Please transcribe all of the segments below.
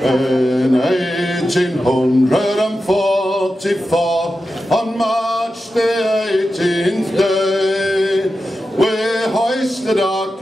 In 1844, on March the 18th day, we hoisted our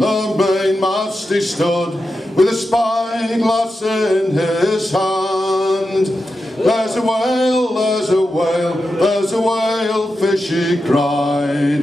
on the mainmast he stood, with a spyglass in his hand. There's a whale, there's a whale, there's a whale fish, he cried.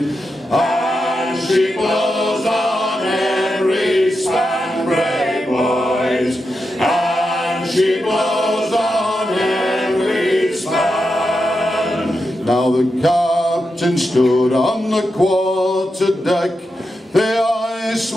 And she blows on every span, brave boys. And she blows on every span. Now the captain stood on the quarter deck.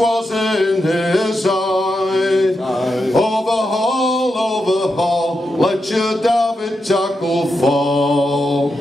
Was in his eye. Overhaul, overhaul, let your davit tackle fall.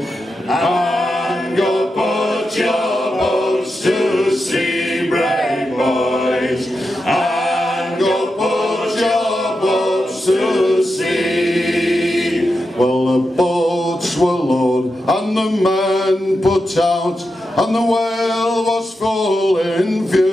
And go put your boats to sea, brave boys. And go put your boats to sea. Well, the boats were loaded and the men put out, and the whale was full in view.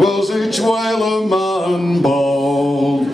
Was each whaler man bold,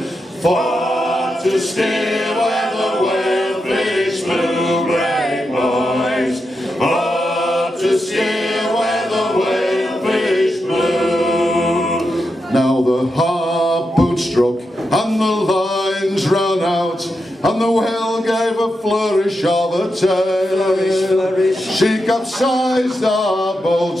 for to steer where the whale fish flew, brave boys. For to steer where the whale fish flew. Now the harpoon struck and the lines ran out, and the whale gave a flourish of her tail. She capsized our boat,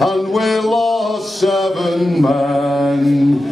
and we lost seven men.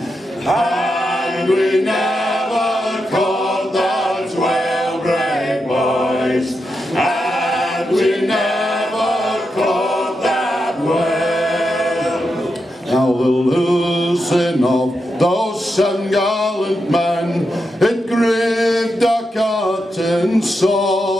And we never caught that whale, brave boys. And we never caught that whale. Now the losing of those seven gallant men, it grieved our captain sore.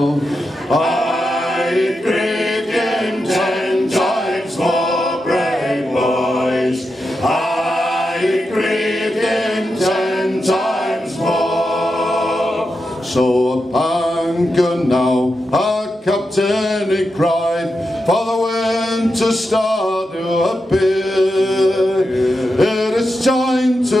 So anchor now, our captain he cried, for the wind to start to appear. It is time to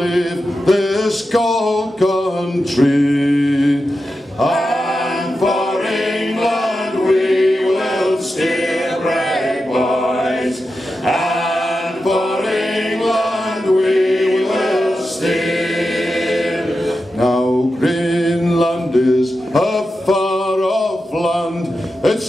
leave this cold country.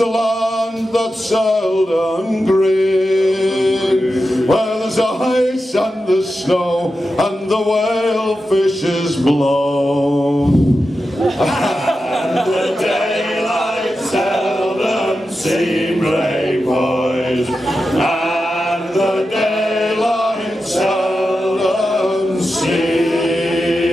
A land that's seldom green. Where there's ice and the snow and the whale fishes blow. and the daylight seldom seen, brave boys.